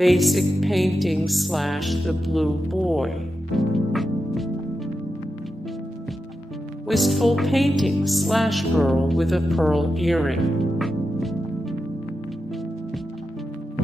Basic painting slash the blue boy. Wistful painting slash girl with a pearl earring.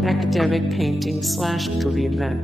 Academic painting slash men.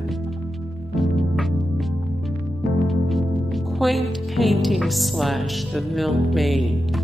Quaint painting slash the milkmaid.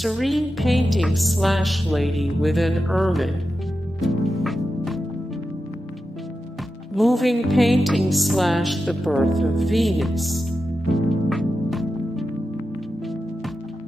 Serene painting slash lady with an ermine. Moving painting slash the birth of Venus.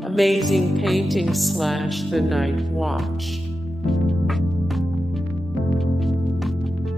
Amazing painting slash the night watch.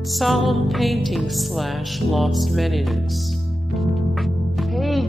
Solemn painting slash Las Meninas.